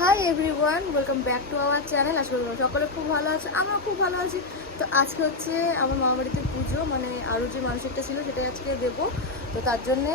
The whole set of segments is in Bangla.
Hi everyone welcome back to our channel আজকে সকলে খুব ভালো আছে আমরা খুব ভালো আছি। তো আজকে হচ্ছে আমার মামা বাড়িতে পুজো মানে আরও যে মানসিকটা ছিল সেটাই আজকে দেবো। তো তার জন্যে,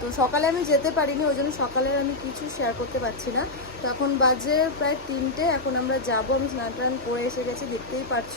তো সকালে আমি যেতে পারিনি, ওই জন্য সকালে আমি কিছু শেয়ার করতে পারছি না। তো এখন বাজে প্রায় তিনটে, এখন আমরা যাব, আমি স্নান টান করে এসে গেছি, দেখতেই পারছ।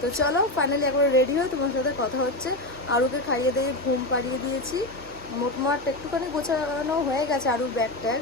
তো চলো ফাইনালি একবার রেডি হয়ে তোমার সাথে কথা হচ্ছে। আরুকে খাইয়ে দিয়ে ঘুম পাড়িয়ে দিয়েছি। মোটমাট একটুখানি গোছানো হয়ে গেছে আরুর ব্যাগ ট্যাগ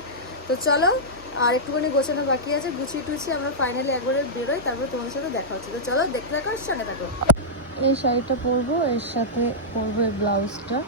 তো চলো আর একটুখানি গোছানো বাকি আছে গুছিয়ে টুছিয়ে আমরা ফাইনালি একবারে বেরোই তারপরে তোমার সাথে দেখা হচ্ছে। তো চলো দেখতে থাকো সঙ্গে থাকো। এই শাড়িটা পরবো এর সাথে পরবো এই ব্লাউজটা।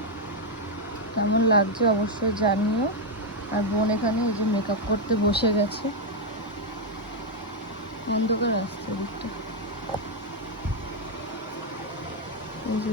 কেমন লাগছে অবশ্যই জানিও। আর বোন এখানে এই যে মেকআপ করতে বসে গেছে। অন্ধকার আসছে দিকটা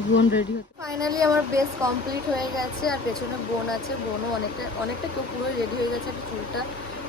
বোন রেডি ফাইনালি আমার বেস কমপ্লিট হয়ে গেছে আর পেছনে বোন আছে। বোনও অনেকটা অনেকটা কেউ পুরো রেডি হয়ে গেছে একটু চুলটা।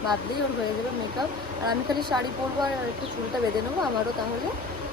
বাঁধলেই ওর হয়ে যাবে মেকআপ আর আমি খালি শাড়ি পরবো আর একটু চুলটা বেঁধে নেব, আমারও তাহলে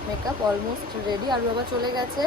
মেকআপ অলমোস্ট রেডি আর বাবা চলে গেছে।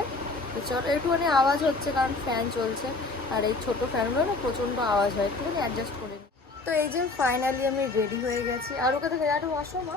চল, একটুখানি আওয়াজ হচ্ছে, কারণ ফ্যান চলছে। আর এই ছোটো ফ্যানগুলো না প্রচণ্ড আওয়াজ হয়, একটুখানি অ্যাডজাস্ট করে নিই। তো এই যে ফাইনালি আমি রেডি হয়ে গেছি। আর ওকে থেকে? আরও, আসো মা।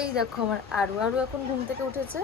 এই দেখো আমার আরও আরও এখন ঘুম থেকে উঠেছে।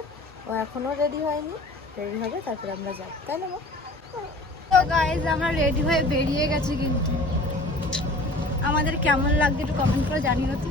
ও এখনও রেডি হয়নি। রেডি হবে, তারপরে আমরা যাই তাই না মা? তো গাইজ আমরা রেডি হয়ে বেরিয়ে গেছি কিন্তু। আমাদের কেমন লাগছে একটু কমেন্ট করে জানিও তো।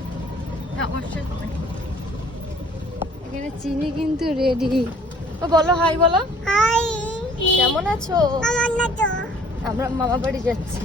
অবশ্যই কমেন্ট এখানে চিনি কিন্তু রেডি ও বলো হাই বলো। হাই কেমন আছো? আমার মামা বাড়ি যাচ্ছি।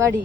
বাড়ি।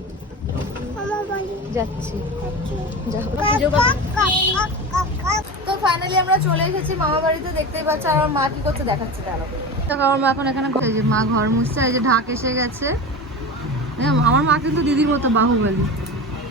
যাচ্ছি। তো ফাইনালি আমরা চলে এসেছি মামা বাড়িতে দেখতেই পাচ্ছ আর আমার মা কি করছে দেখাচ্ছে তারও দেখো আমার মা এখন এখানে মা ঘর মুছছে এই যে ঢাক এসে গেছে। আমার মা কিন্তু দিদির মতো বাহুবলী।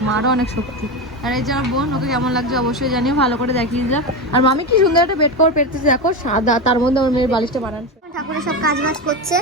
মারও অনেক শক্তি। আর এই যে আমার বোন, ওকে কেমন লাগছে অবশ্যই জানিও, ভালো করে দেখিয়ে দিলাম। আর মামি কি সুন্দর একটা বেড কভার পেতেছে দেখো, সাদা, তার মধ্যে আমার মেয়ের বালিশটা বানানো। ঠাকুরের সব কাজ বাজ করছে।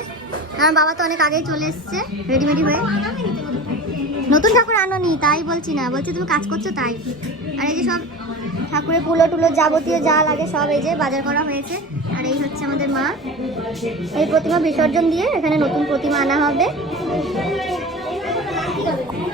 আমার বাবা তো অনেক আগেই চলে এসছে রেডিমেডি হয়ে। নতুন ঠাকুর আনোনি, তাই বলছি না, বলছি তুমি কাজ করছ তাই। আর এই যে সব ঠাকুরের পুলো টুলো যাবতীয় যা লাগে সব এই যে বাজার করা হয়েছে। আর এই হচ্ছে আমাদের মা। এই প্রতিমা বিসর্জন দিয়ে এখানে নতুন প্রতিমা আনা হবে।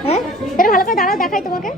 হ্যাঁ? এটা ভালো করে দাঁড়াও দেখাই তোমাকে।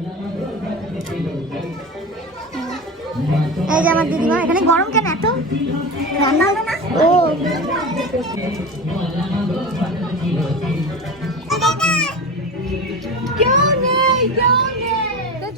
এই যে আমার দিদিমা এখানে গরম কেন এত? রান্না হলো না? ও।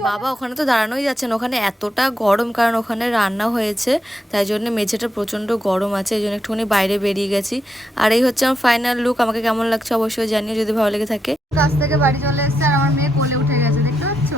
বাবা ওখানে তো দাঁড়ানোই যাচ্ছেন ওখানে এতটা গরম কারণ ওখানে রান্না হয়েছে তাই জন্য মেঝেটা প্রচণ্ড গরম আছে এই জন্য একটুখানি বাইরে বেরিয়ে গেছি। আর এই হচ্ছে আমার ফাইনাল লুক আমাকে কেমন লাগছে অবশ্যই জানিও যদি ভালো লেগে থাকে। কাছ থেকে বাড়ি চলে এসেছে আর আমার মেয়ে কোলে উঠে গেছে দেখতে পাচ্ছ?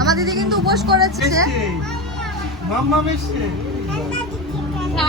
আমার দিদি কিন্তু উপোস করেছে।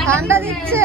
ঠান্ডা দিচ্ছে।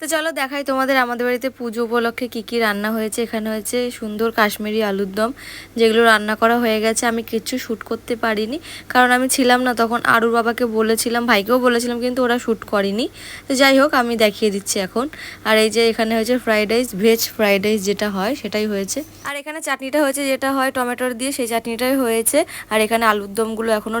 তো চলো দেখাই তোমাদের আমাদের বাড়িতে পুজো উপলক্ষে কি কি রান্না হয়েছে। এখানে হয়েছে সুন্দর কাশ্মীরি আলুর দম, যেগুলো রান্না করা হয়ে গেছে। আমি কিচ্ছু শ্যুট করতে পারিনি, কারণ আমি ছিলাম না তখন আরুর বাবাকে বলেছিলাম, ভাইকেও বলেছিলাম, কিন্তু ওরা শ্যুট করেনি। তো যাই হোক, আমি দেখিয়ে দিচ্ছি এখন। আর এই যে এখানে হয়েছে fried rice, veg fried rice যেটা হয়, সেটাই হয়েছে। আর এখানে চাটনিটা হয়েছে, যেটা হয় টমেটোর দিয়ে, সেই চাটনিটাই হয়েছে। আর এখানে আলুর দমগুলো এখনও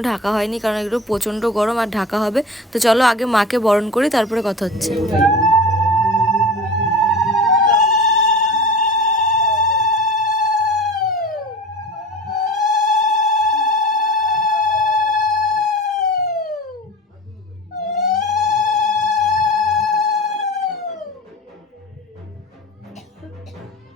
ঢাকা হয়নি, কারণ এগুলো প্রচণ্ড গরম আর ঢাকা হবে। তো চলো আগে মাকে বরণ করি, তারপরে কথা হচ্ছে।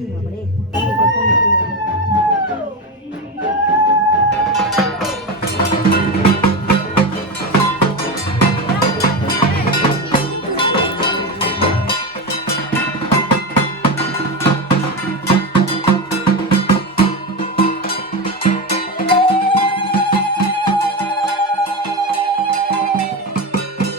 我不累。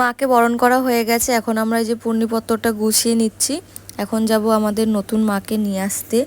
মাকে বরণ করা হয়ে গেছে। এখন আমরা এই যে পূর্ণিপত্রটা গুছিয়ে নিচ্ছি। এখন যাব আমাদের নতুন মাকে নিয়ে আসতে।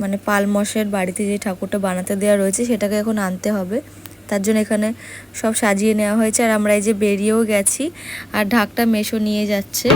মানে পালমশের বাড়িতে যে ঠাকুরটা বানাতে দেওয়া রয়েছে, সেটাকে এখন আনতে হবে। তার জন্য এখানে সব সাজিয়ে নেওয়া হয়েছে। আর আমরা এই যে বেরিয়েও গেছি, আর ঢাকটা মেশো নিয়ে যাচ্ছে।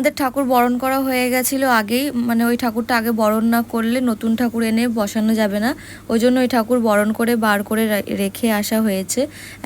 আমাদের ঠাকুর বরণ করা হয়ে গেছিল আগেই। মানে ওই ঠাকুরটা আগে বরণ না করলে নতুন ঠাকুর এনে বসানো যাবে না। ওই জন্য ওই ঠাকুর বরণ করে বার করে রেখে আসা হয়েছে।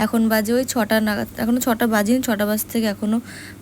এখন বাজে ওই ছটা নাগাদ এখনও ছটা বাজিনি, ছটা বাজ থেকে এখনও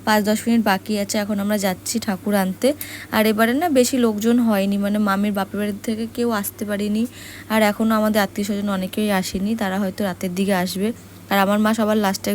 পাঁচ দশ মিনিট বাকি আছে। এখন আমরা যাচ্ছি ঠাকুর আনতে। আর এবারে না বেশি লোকজন হয়নি। মানে মামির বাপের বাড়ির থেকে কেউ আসতে পারিনি। আর এখনও আমাদের আত্মীয় স্বজন অনেকেই আসেনি। তারা হয়তো রাতের দিকে আসবে। আর আমার মা সবার লাস্টে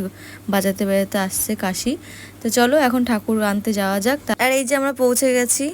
বাজাতে বাজাতে আসছে কাশি। তো চলো এখন ঠাকুর আনতে যাওয়া যাক। তা- আর এই যে আমরা পৌঁছে গেছি।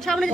সামনে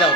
যাও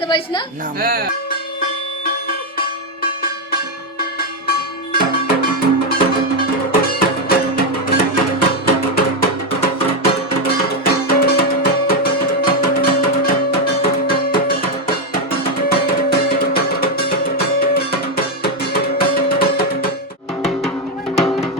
তুমি সামনে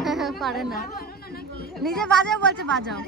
যাও পারে না। নিজে বাজাও বলছে বাজাও।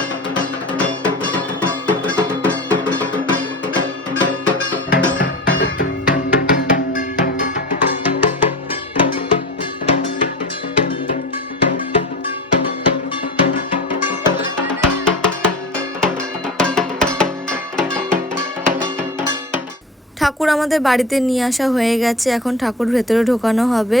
ঠাকুর আমাদের বাড়িতে নিয়ে আসা হয়ে গেছে, এখন ঠাকুর ভেতরে ঢোকানো হবে।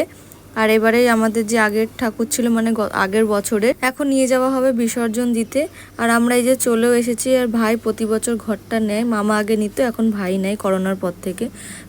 আর এবারে আমাদের যে আগের ঠাকুর ছিল মানে আগের বছরে, এখন নিয়ে যাওয়া হবে বিসর্জন দিতে। আর আমরা এই যে চলেও এসেছি, আর ভাই প্রতি বছর ঘরটা নেয়, মামা আগে নিত, এখন ভাই নেয় করোনার পর থেকে।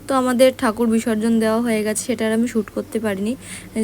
তো আমাদের ঠাকুর বিসর্জন দেওয়া হয়ে গেছে, সেটা আর আমি শ্যুট করতে পারিনি।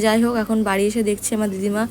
যাই হোক, এখন বাড়ি এসে দেখছি আমার দিদিমা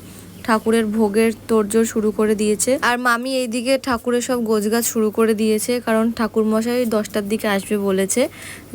ঠাকুরের ভোগের তোড়জোড় শুরু করে দিয়েছে। আর মামি এইদিকে ঠাকুরের সব গোছগাছ শুরু করে দিয়েছে, কারণ ঠাকুর মশাই দশটার দিকে আসবে বলেছে।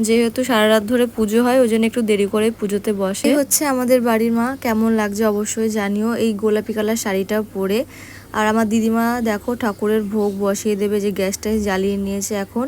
যেহেতু সারা রাত ধরে পুজো হয়, ওই জন্য একটু দেরি করে পুজোতে বসে। হচ্ছে আমাদের বাড়ির মা, কেমন লাগছে অবশ্যই জানিও। এই গোলাপি কালার শাড়িটা পরে। আর আমার দিদিমা দেখো ঠাকুরের ভোগ বসিয়ে দেবে, যে গ্যাসটা জ্বালিয়ে নিয়েছে এখন।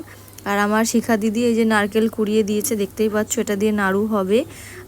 আর আমার শিখা দিদি এই যে নারকেল কুড়িয়ে দিয়েছে, দেখতেই পাচ্ছ এটা দিয়ে নাড়ু হবে।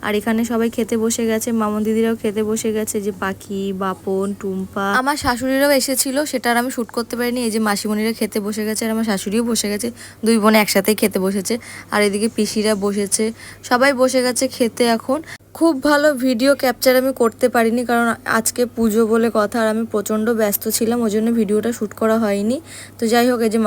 আর এখানে সবাই খেতে বসে গেছে, মামন দিদিরাও খেতে বসে গেছে যে পাখি, বাপন, টুম্পা। আমার শাশুড়িরাও এসেছিল, সেটা আর আমি শ্যুট করতে পারিনি, এই যে মাসিমণিরা খেতে বসে গেছে আর আমার শাশুড়িও বসে গেছে, দুই বোন একসাথেই খেতে বসেছে। আর এদিকে পিসিরা বসেছে, সবাই বসে গেছে খেতে এখন। খুব ভালো ভিডিও ক্যাপচার আমি করতে পারিনি, কারণ আজকে পুজো বলে কথা আর আমি প্রচণ্ড ব্যস্ত ছিলাম ওই জন্য ভিডিওটা শ্যুট করা হয়নি। তো যাই হোক, এই যে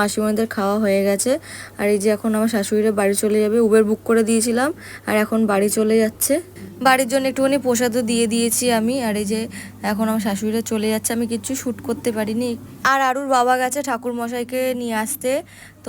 মাসিমণিদের খাওয়া হয়ে গেছে, আর এই যে এখন আমার শাশুড়িরা বাড়ি চলে যাবে উবের বুক করে দিয়েছিলাম, আর এখন বাড়ি চলে যাচ্ছে। বাড়ির জন্য একটুখানি প্রসাদও দিয়ে দিয়েছি আমি, আর এই যে এখন আমার শাশুড়িরা চলে যাচ্ছে, আমি কিচ্ছু শ্যুট করতে পারিনি। আর আরুর বাবা গেছে ঠাকুর মশাইকে নিয়ে আসতে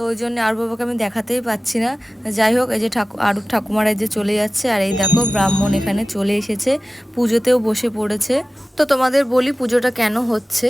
তো ওই জন্য আর বাবাকে আমি দেখাতেই পাচ্ছি না। যাই হোক, এই যে ঠাকুর আরুর ঠাকুমারা এই যে চলে যাচ্ছে, আর এই দেখো ব্রাহ্মণ এখানে চলে এসেছে, পুজোতেও বসে পড়েছে। তো তোমাদের বলি পুজোটা কেন হচ্ছে?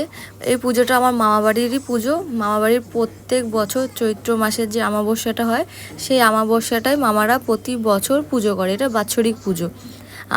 এই পুজোটা আমার মামা বাড়িরই পুজো। মামা বাড়ির প্রত্যেক বছর চৈত্র মাসের যে অমাবস্যাটা হয়, সেই অমাবস্যাটাই মামারা প্রতি বছর পুজো করে। এটা বাৎসরিক পুজো।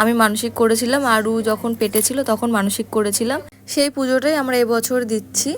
আমি মানসিক করেছিলাম আরও যখন পেটে ছিল তখন মানসিক করেছিলাম। সেই পুজোটাই আমরা এবছর দিচ্ছি।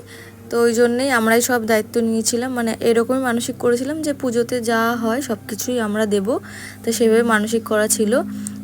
তো ওই জন্যেই আমরাই সব দায়িত্ব নিয়েছিলাম। মানে এরকমই মানসিক করেছিলাম যে পুজোতে যা হয় সব কিছুই আমরা দেব। তো সেভাবে মানসিক করা ছিল।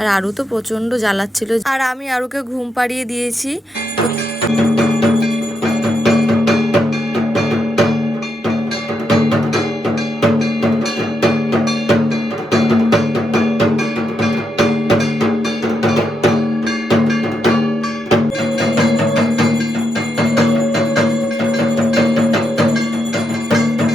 আর আরও তো প্রচণ্ড জ্বালাচ্ছিল। আর আমি আরুকে ঘুম পাড়িয়ে দিয়েছি।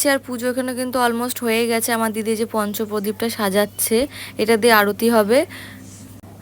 দিয়েছে আর পুজো এখানে কিন্তু অলমোস্ট হয়ে গেছে। আমার দিদি যে পঞ্চপ্রদীপটা সাজাচ্ছে, এটা দিয়ে আরতি হবে।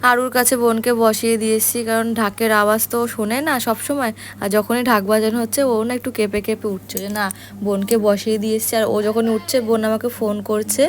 আরুর কাছে বোনকে বসিয়ে দিয়েছি, কারণ ঢাকের আওয়াজ তো শোনে না সব সময় আর যখনই ঢাক বাজানো হচ্ছে, ও না একটু কেঁপে কেঁপে উঠছে যে না, বোনকে বসিয়ে দিয়েছি। আর ও যখন উঠছে, বোন আমাকে ফোন করছে।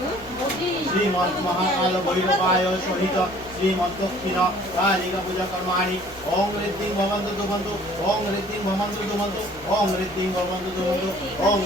বন্ধু ওং স্বস্তি ওং স্বস্তি ওং স্বস্তি ওং কর্তব্যস্মিন মনসাদি নাম দেবতা পূজনা পূর্বকা শ্রীমন্ত মহাকাল ভৈরবায় সহিত শ্রীমন্ত দক্ষিণ কালিকা পূজা কর্মাণি ওং ঋদ্ধিং ভবন্তু দুবন্তু ওং ঋদ্ধিং ভবন্তু দুবন্তু ওং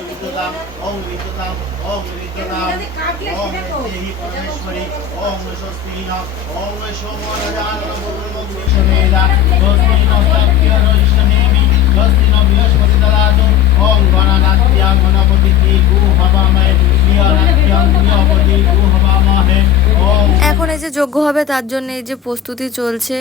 এখন এই যে যজ্ঞ হবে, তার জন্য এই যে প্রস্তুতি চলছে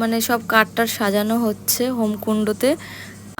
মানে সব কাঠটার সাজানো হচ্ছে হোমকুণ্ডতে।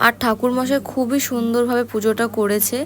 আর ঠাকুর মশাই খুবই সুন্দরভাবে পুজোটা করেছে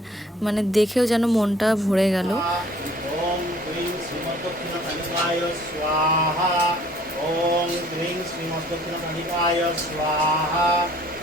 মানে দেখেও যেন মনটা ভরে গেল।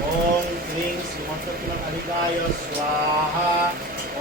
ওম ক্রিং শ্রীমদ্দক্ষিণকালিকায় স্বাহা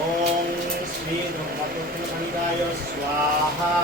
ওম ক্রিং শ্রীমদ্দক্ষিণকালিকায় স্বাহা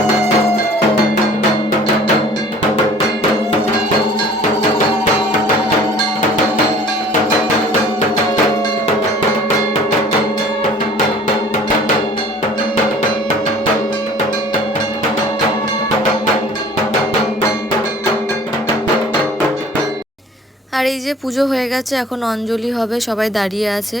আর এই যে পুজো হয়ে গেছে, এখন অঞ্জলি হবে, সবাই দাঁড়িয়ে আছে।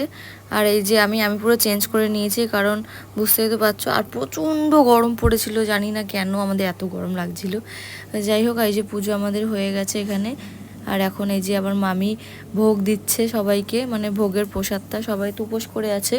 আর এই যে আমি আমি পুরো চেঞ্জ করে নিয়েছি, কারণ বুঝতেই তো পারছ, আর প্রচণ্ড গরম পড়েছিল, জানি না কেন আমাদের এত গরম লাগছিল। যাই হোক এই যে পুজো আমাদের হয়ে গেছে এখানে। আর এখন এই যে আবার মামি ভোগ দিচ্ছে সবাইকে মানে ভোগের প্রসাদটা, সবাই তো উপোস করে আছে।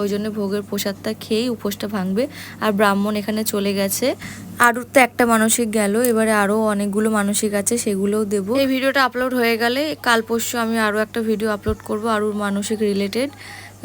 ওই জন্য ভোগের প্রসাদটা খেয়েই উপোসটা ভাঙবে। আর ব্রাহ্মণ এখানে চলে গেছে। আরুর তো একটা মানসিক গেল, এবারে আরও অনেকগুলো মানসিক আছে, সেগুলোও দেবো। এই ভিডিওটা আপলোড হয়ে গেলে কাল পরশু আমি আরও একটা ভিডিও আপলোড করব আরুর মানসিক রিলেটেড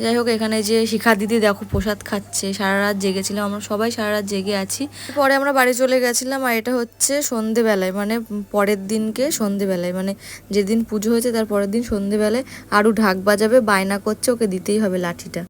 যাই হোক, এখানে যে শিখা দিদি দেখো প্রসাদ খাচ্ছে, সারা রাত জেগেছিলাম, আমরা সবাই সারা রাত জেগে আছি। পরে আমরা বাড়ি চলে গেছিলাম, আর এটা হচ্ছে সন্ধেবেলায় মানে পরের দিনকে সন্ধেবেলায় মানে যেদিন পুজো হয়েছে তার পরের দিন সন্ধেবেলায় আরও ঢাক বাজাবে, বায়না করছে, ওকে দিতেই হবে লাঠিটা।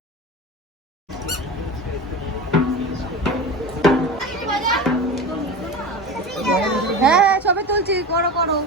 সবে তুলছি, করো করো।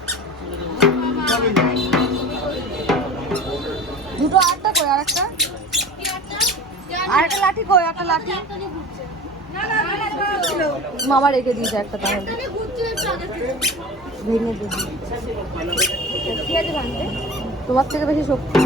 দুটো আটটা কই, আরেকটা? আরেকটা লাঠি কই, একটা লাঠি? মামা রেখে দিয়েছে একটা তাহলে। ভেঙে আছে তোমার থেকে বেশি শক্তি।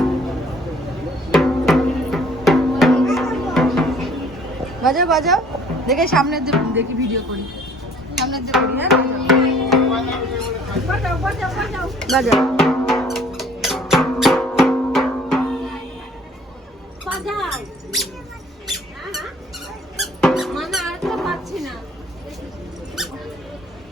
বাজাও বাজাও। দেখে সামনের দেখি ভিডিও করি। সামনের দিকে করি হ্যাঁ? বাজাও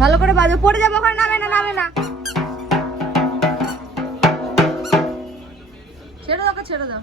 ভালো করে বাজো। পড়ে যাব ওখানে, নামে না নামে না। ছেড়ে দাও ছেড়ে দাও।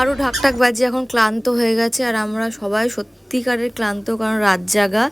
আরও ঢাকটাক বাজি এখন ক্লান্ত হয়ে গেছে, আর আমরা সবাই সত্যিকারের ক্লান্ত, কারণ রাত জাগা।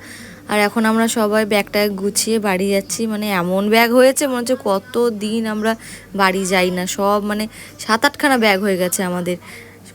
আর এখন আমরা সবাই ব্যাগটা গুছিয়ে বাড়ি যাচ্ছি মানে এমন ব্যাগ হয়েছে, মনে হচ্ছে কত দিন আমরা বাড়ি যাই না, সব মানে সাত আটখানা ব্যাগ হয়ে গেছে আমাদের।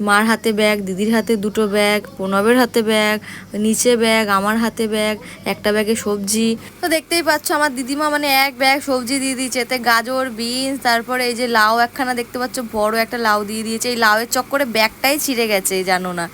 মার হাতে ব্যাগ, দিদির হাতে দুটো ব্যাগ, প্রণবের হাতে ব্যাগ, নিচে ব্যাগ, আমার হাতে ব্যাগ, একটা ব্যাগে সবজি। তো দেখতেই পাচ্ছ আমার দিদিমা মানে এক ব্যাগ সবজি দিয়ে দিয়েছে। এতে গাজর, বিনস, তারপরে এই যে লাউ একখানা দেখতে পাচ্ছ, বড় একটা লাউ দিয়ে দিয়েছে। এই লাউয়ের চক্করে ব্যাগটাই ছিঁড়ে গেছে, জানো না।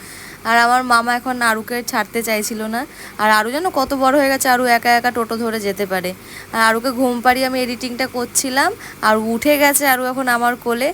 আর আমার মামা এখন আরুকে ছাড়তে চাইছিল না। আর আরু যেন কত বড় হয়ে গেছে আরও একা একা টোটো ধরে যেতে পারে। আর আরুকে ঘুম পাড়িয়ে আমি এডিটিংটা করছিলাম। আর উঠে গেছে আরও এখন আমার কোলে।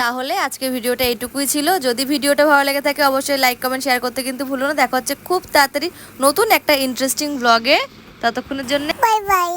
তাহলে আজকে ভিডিওটা এইটুকুই ছিল। যদি ভিডিওটা ভালো লেগে থাকে, অবশ্যই লাইক কমেন্ট শেয়ার করতে কিন্তু ভুলো না। দেখা হচ্ছে খুব তাড়াতাড়ি নতুন একটা ইন্টারেস্টিং ব্লগে ততক্ষণের জন্য বাই বাই